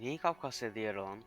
Güney Kafkasya'da yer alan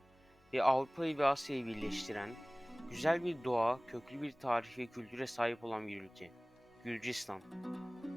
ve Avrupa'yı ve Asya'yı birleştiren güzel bir doğa, köklü bir tarih ve kültüre sahip olan bir ülke. Gürcistan.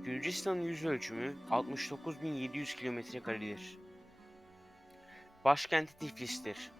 Gürcistan'ın yüz ölçümü 69.700 kilometrekaredir. Başkenti Tiflis'tir.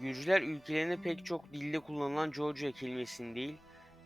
Gürcüler ülkelerine pek çok dilde kullanılan Georgia kelimesini değil,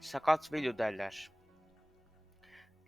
sakat velo derler.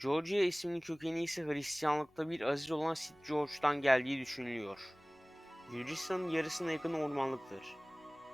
Georgia isminin kökeni ise Hristiyanlıkta bir azir olan St. George'dan geldiği düşünülüyor. Gürcistan'ın yarısına yakın ormanlıktır.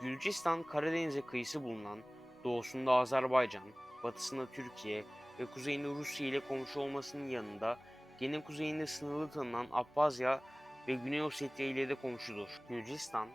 Gürcistan, Karadeniz'e kıyısı bulunan, doğusunda Azerbaycan, batısında Türkiye ve kuzeyinde Rusya ile komşu olmasının yanında gene kuzeyinde sınırlı tanınan Abhazya ve Güney Ossetya ile de komşudur. Gürcistan,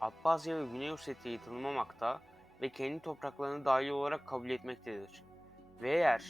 Abhazya ve Güney Ossetya'yı tanımamakta ve kendi topraklarını dahil olarak kabul etmektedir. Ve eğer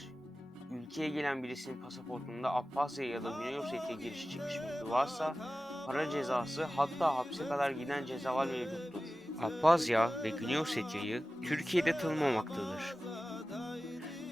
ülkeye gelen birisinin pasaportunda Abhazya ya da Güney Ossetya girişi çıkış metni varsa para cezası hatta hapse kadar giden cezalar mevcuttur. Abhazya ve Güney Ossetya'yı Türkiye'de tanımamaktadır.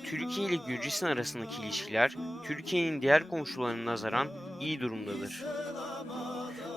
Türkiye ile Gürcistan arasındaki ilişkiler Türkiye'nin diğer komşularına nazaran iyi durumdadır.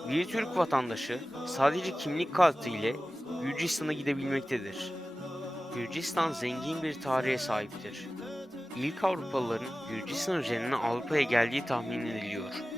Bir Türk vatandaşı sadece kimlik kartı ile Gürcistan'a gidebilmektedir. Gürcistan zengin bir tarihe sahiptir. İlk Avrupalıların Gürcistan üzerinden Avrupa'ya geldiği tahmin ediliyor.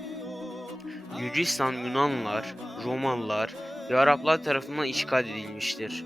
Gürcistan Yunanlılar, Romalılar ve Araplar tarafından işgal edilmiştir.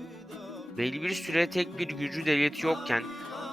Belli bir süre tek bir Gürcü devleti yokken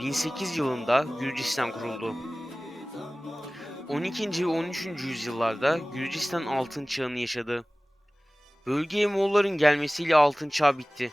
1008 yılında Gürcistan kuruldu. 12. ve 13. yüzyıllarda Gürcistan altın çağını yaşadı. Bölgeye Moğolların gelmesiyle altın çağ bitti.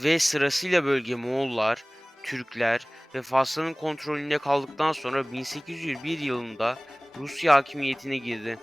Ve sırasıyla bölge Moğollar, Türkler ve Fasların kontrolünde kaldıktan sonra 1801 yılında Rusya hakimiyetine girdi.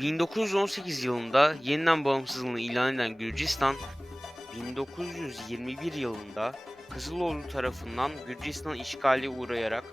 1918 yılında yeniden bağımsızlığını ilan eden Gürcistan, 1921 yılında Kızıl Ordu tarafından Gürcistan işgali uğrayarak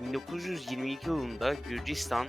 1922 yılında Gürcistan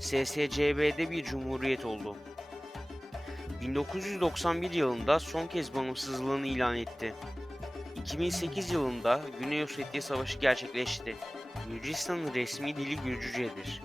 SSCB'de bir cumhuriyet oldu. 1991 yılında son kez bağımsızlığını ilan etti. 2008 yılında Güney Ossetya Savaşı gerçekleşti. Gürcistan'ın resmi dili Gürcücedir.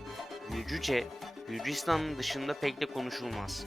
Gürcüce, Gürcistan'ın dışında pek de konuşulmaz.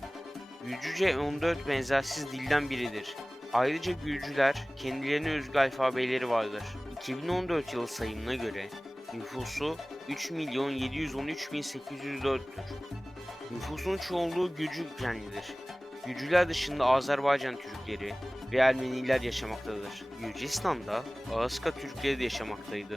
Gürcüce 14 benzersiz dilden biridir. Ayrıca Gürcüler kendilerine özgü alfabeleri vardır. 2014 yılı sayımına göre nüfusu 3 milyon 713 bin 804'tür. Nüfusun çoğunluğu Gürcü kökenlidir. Gürcüler dışında Azerbaycan Türkleri ve Ermeniler yaşamaktadır. Gürcistan'da Ağızka Türkleri de yaşamaktaydı.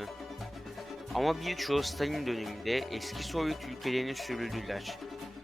Ama birçoğu Stalin döneminde eski Sovyet ülkelerine sürüldüler.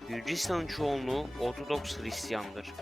Gürcistan'ın çoğunluğu Ortodoks Hristiyandır.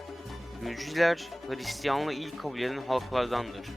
Gürcüler Hristiyanlığı ilk kabul eden halklardandır.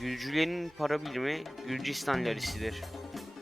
Gürcülerin para birimi Gürcistan lirisidir.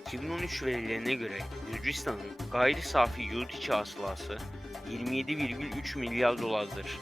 2013 verilerine göre Gürcistan'ın gayri safi yurt içi hasılası 27,3 milyar dolardır.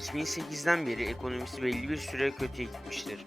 2008'den beri ekonomisi belli bir süre kötüye gitmiştir.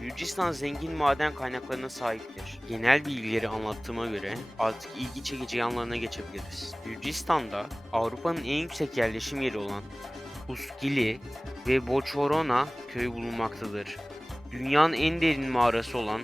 Gürcistan zengin maden kaynaklarına sahiptir. Genel bilgileri anlattığıma göre artık ilgi çekici yanlarına geçebiliriz. Gürcistan'da Avrupa'nın en yüksek yerleşim yeri olan Uskili ve Boçorona köyü bulunmaktadır. Dünyanın en derin mağarası olan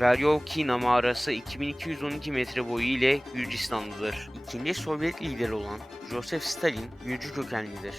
Veryovkina mağarası 2212 metre boyu ile Gürcistan'dadır. İkinci Sovyet lideri olan Joseph Stalin Gürcü kökenlidir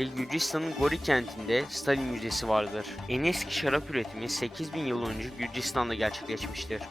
ve Gürcistan'ın Gori kentinde Stalin Müzesi vardır. En eski şarap üretimi 8000 yıl önce Gürcistan'da gerçekleşmiştir.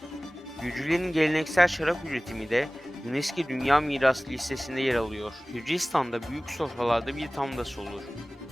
Gürcülerin geleneksel şarap üretimi de UNESCO Dünya Mirası listesinde yer alıyor. Gürcistan'da büyük sofralarda bir tamdası olur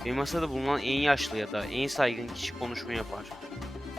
ve masada bulunan en yaşlı ya da en saygın kişi konuşma yapar.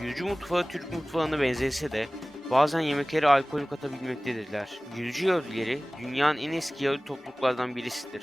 Gürcü mutfağı Türk mutfağına benzese de bazen yemeklere alkol katabilmektedirler. Gürcü Yahudileri dünyanın en eski Yahudi topluluklardan birisidir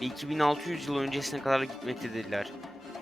ve 2600 yıl öncesine kadar gitmektedirler.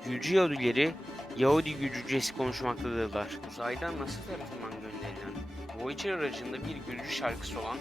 Gürcü Yahudileri Yahudi Gürcücesi konuşmaktadırlar. Uzaydan NASA tarafından gönderilen Voyager aracında bir Gürcü şarkısı olan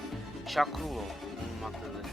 Şakrulo bulunmaktadır.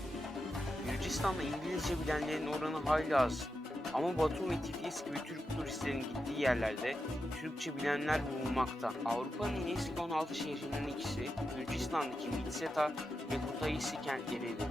Gürcistan'da İngilizce bilenlerin oranı hayli az Ama Batum ve Tiflis gibi Türk turistlerin gittiği yerlerde Türkçe bilenler bulunmakta. Avrupa'nın en eski 16 şehrinden ikisi Gürcistan'daki Mitseta ve Kutaisi kentleridir.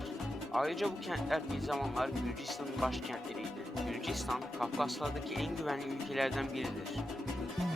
Ayrıca bu kentler bir zamanlar Gürcistan'ın başkentleriydi. Gürcistan, Kafkaslardaki en güvenli ülkelerden biridir.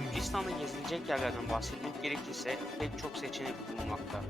Gürcistan'da gezilecek yerlerden bahsetmek gerekirse pek çok seçenek bulunmakta.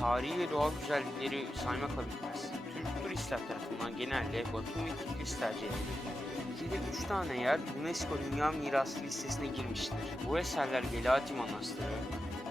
Tarihi ve doğal güzellikleri saymakla bitmez. Türk turistler tarafından genelde Batum ve Tiflis tercih edilir. Ülkede 3 tane yer UNESCO Dünya Mirası listesine girmiştir. Bu eserler Gelati Manastırı,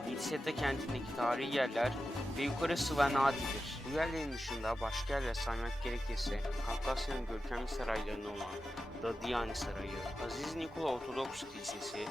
Mitseta kentindeki tarihi yerler ve Yukarı Sıvanadi'dir. Bu yerlerin dışında başka yerler saymak gerekirse Kafkasya'nın görkemli saraylarından olan Dadiyani Sarayı, Aziz Nikola Ortodoks Kilisesi,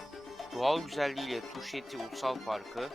doğal güzelliğiyle Tuşeti Ulusal Parkı,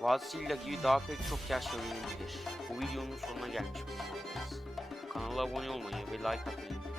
Vatsilla gibi daha pek çok yer söylenebilir. Bu videonun sonuna gelmiş bulunmaktayız. Kanala abone olmayı ve like atmayı.